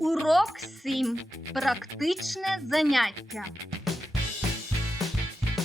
Урок 7. Практичне заняття.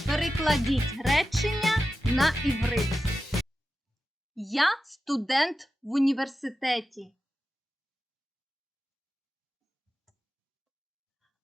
Перекладіть речення на іврит. Я студент в університеті.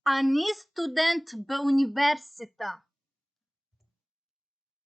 Ані студент бе університа.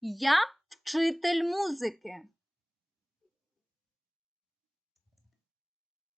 Я вчитель музики.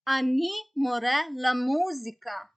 A mi море la musica.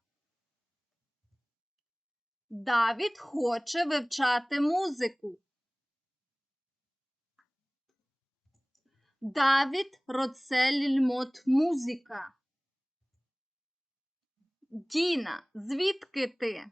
Давід хоче вивчати музику. Давід роце лільмот музика. Діна, звідки ти?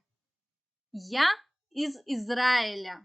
Я із Ізраїля.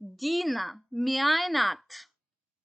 Діна, міайнат.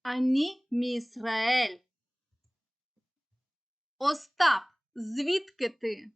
Ані Місраель. Остап, звідки ти?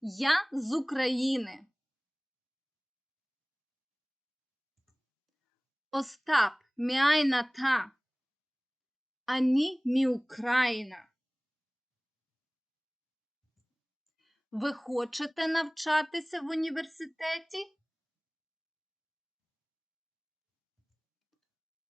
Я з України. Остап, міайната. Ані мі Україна. Ви хочете навчатися в університеті?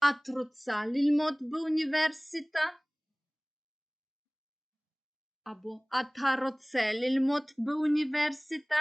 את רוצה ללמוד באוניברסיטה? або אתה רוצה ללמוד באוניברסיטה?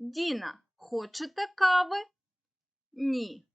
Діна, хочете кави? Ні.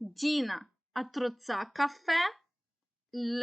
Діна, от רוצה кафе? Л.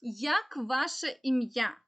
Як ваше ім'я?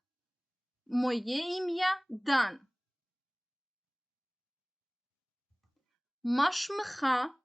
Моє ім'я Дан. Машмеха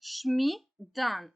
Шмі Дан.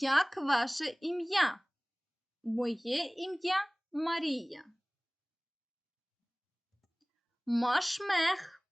Як ваше ім'я? Моє ім'я Марія. Машмех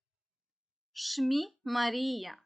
Шмі Марія.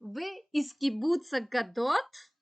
Ви із кібуца Гадот?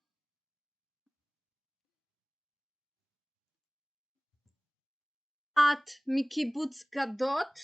את מקיבוץ גדות?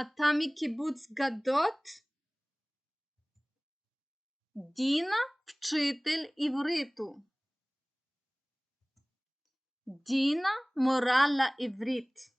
אתה מקיבוץ גדות? Діна вчитель івриту. Діна морала іврит.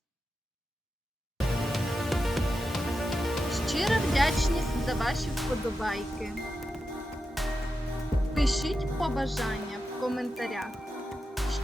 Щира вдячність за ваші вподобайки. Пишіть побажання в коментарях.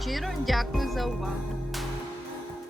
Щиро дякую за увагу!